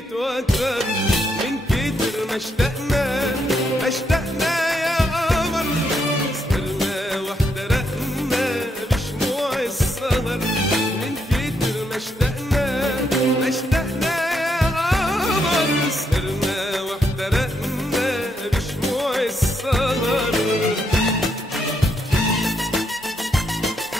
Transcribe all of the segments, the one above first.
تنهيد توتر من كتر ما اشتقنا.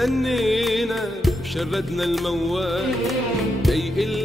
غنينا وشردنا الموال.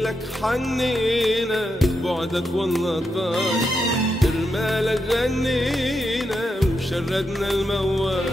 لك حنينا بعدك والله طال. كرمالك غنينا وشردنا الموال.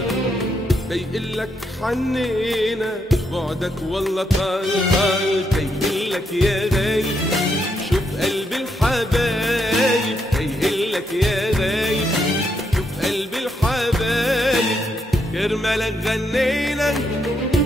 لك حنينا بعدك والله طال. طال لك يا غايب شوف قلب الحبايب. لك يا غايب كرمالك غنينا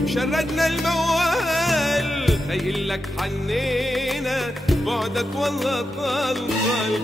شردنا الموال. خيل لك حنينا بعدك والله طال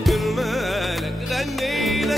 كرمالك غنينا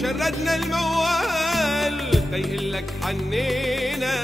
شردنا الموال. خيل لك حنينا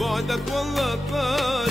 بعدك والله طال.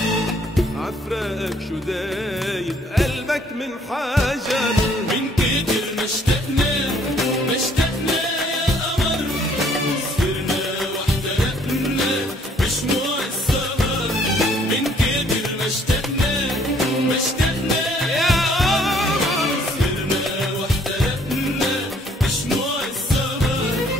عفراقك شو دايب قلبك من حجر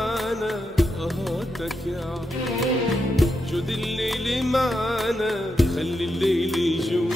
سمعنا أهاتك يا عود جود الليل معنا خلي الليل يجود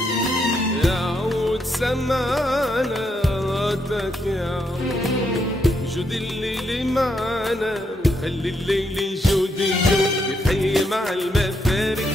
يا عود سمعنا أهاتك يا عود جود الليل معنا خلي الليل يجود يجود يخيم مع المفارق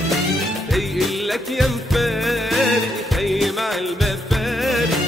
يقول لك يا مفارق. يخيم مع المفارق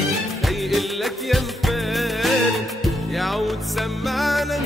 يقول لك يا مفارق. يا عود سمعنا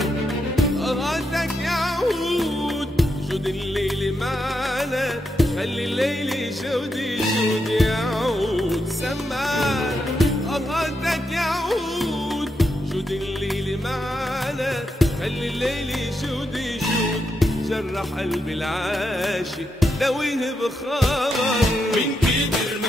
غدك يا عود جود الليل معنا خلي الليل يجود يجود يا عود سمعنا غدك يا عود جود الليل معنا خلي الليل يجود يجود جرح قلبي العاشق دويه بخبر من كتر ما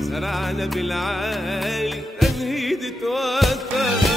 زرعنا بالعالي تنهيد توتر